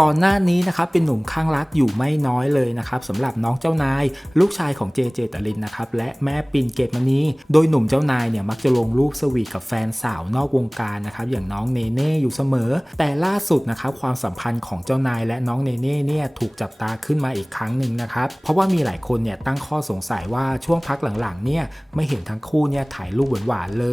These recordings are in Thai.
ก่อนหน้านี้นะครับเป็นหนุ่มข้างรักอยู่ไม่น้อยเลยนะครับสำหรับน้องเจ้านาย ลูกชายของเจเจตลินนะครับและแม่ปินเกตมณีโดยหนุ่มเจ้านายเนี่ยมักจะลงรูปสวีทกับแฟนสาวนอกวงการนะครับอย่างน้องเนเน่อยู่เสมอ แต่ล่าสุดนะครับความสัมพันธ์ของเจ้านายและน้องเนเน่เนี่ยถูกจับตาขึ้นมาอีกครั้งหนึ่งนะครับเพราะว่ามีหลายคนเนี่ยตั้งข้อสงสัยว่าช่วงพักหลังๆเนี่ยไม่เห็นทั้งคู่เนี่ยถ่ายรูปหวานๆเล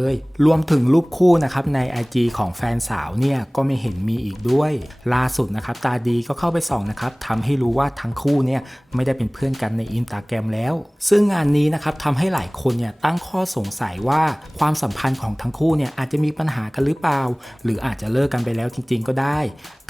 ย รวมถึงรูปคู่นะครับใน IG ของแฟนสาวเนี่ยก็ไม่เห็นมีอีกด้วย ล่าสุดนะครับตาดีก็เข้าไปส่องนะครับทำให้รู้ว่าทั้งคู่เนี่ยไม่ได้เป็นเพื่อนกันในอินสตาแกรมแล้ว ซึ่งงานนี้นะครับทำให้หลายคนเนี่ยตั้งข้อสงสัยว่าความสัมพันธ์ของทั้งคู่เนี่ยอาจจะมีปัญหากันหรือเปล่า หรืออาจจะเลิกกันไปแล้วจริง ๆ ก็ได้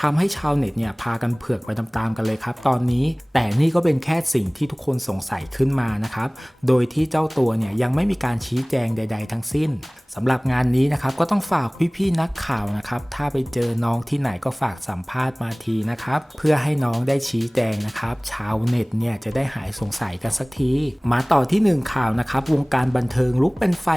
ทำให้ชาวเน็ตเนี่ยพากันเผือกไปตามๆกันเลยครับตอนนี้ แต่นี่ก็เป็นแค่สิ่งที่ทุกคนสงสัยขึ้นมานะครับโดยที่เจ้าตัวเนี่ยยังไม่มีการชี้แจงใด ๆ ทั้งสิ้นสำหรับงานนี้นะครับก็ต้องฝากพี่ๆนักข่าวนะครับถ้าไปเจอน้องที่ไหนก็ฝากสัมภาษณ์มาทีนะครับ เพื่อให้น้องได้ชี้แจงนะครับ ชาวเน็ตเนี่ยจะได้หายสงสัยกันสักที มาต่อที่หนึ่งข่าวนะครับ วงการบันเทิงลุกเป็นไฟ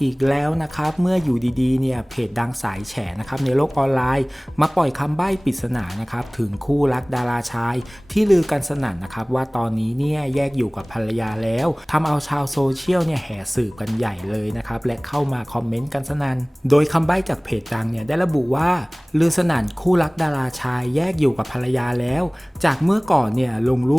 อีกแล้วนะครับ เมื่ออยู่ดีๆเนี่ยเพจดังสายแฉนะครับในโลกออนไลน์ มาปล่อยคำใบ้ปริศนานะครับถึงคู่รักดาราชาย ที่ลือกันสนั่นนะครับว่าตอนนี้เนี่ยแยกอยู่กับภรรยาแล้วทำเอาชาวโซเชียลเนี่ยแห่สืบกันใหญ่เลยนะครับและเข้ามาคอมเมนต์กันสนั่นโดยคำใบ้จากเพจดังเนี่ยได้ระบุว่าลือสนั่นคู่รักดาราชายแยกอยู่กับภรรยาแล้ว จากเมื่อก่อนเนี่ยลงรู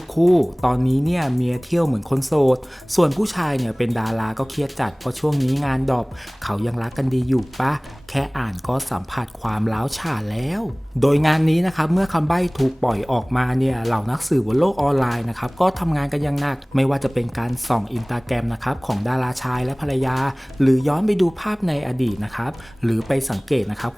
ปคู่ ตอนนี้เนี่ยเมียเที่ยวเหมือนคนโสด ส่วนผู้ชายเนี่ยเป็นดาราก็เครียดจัดเพราะช่วงนี้งานดอปเขายังรักกันดีอยู่ปะแค่อ่านก็สัมผัสความล้าวฉาแล้ว โดยงานนี้นะครับเมื่อคำใบ้ถูกปล่อยออกมาเนี่ยเหล่านักสื่อบนโลกออนไลน์นะครับก็ทำงานกันอย่างหนัก ไม่ว่าจะเป็นการส่องอินตาแกรมนะครับของดาราชายและภรรยา หรือย้อนไปดูภาพในอดีตนะครับหรือไปสังเกตนะครับ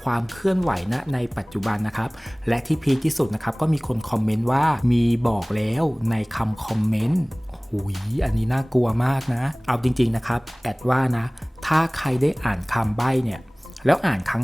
ความเคลื่อนไหวณในปัจจุบันนะครับและที่พีคที่สุดนะครับก็มีคนคอมเมนต์ว่ามีบอกแล้วในคำคอมเมนต์หุยอันนี้น่ากลัวมากนะ เอาจริง ๆ นะครับ แอดว่านะ ถ้าใครได้อ่านคำใบ้เนี่ย แล้วอ่านครั้ง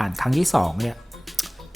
อ่านครั้งที่สองเนี่ย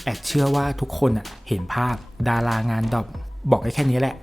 แอดเชื่อว่าทุกคนอะเห็นภาพดารางานดอปบอกได้แค่นี้แหละ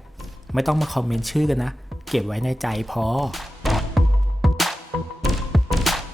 ไม่ต้องมาคอมเมนต์ชื่อกันนะ เก็บไว้ในใจพอ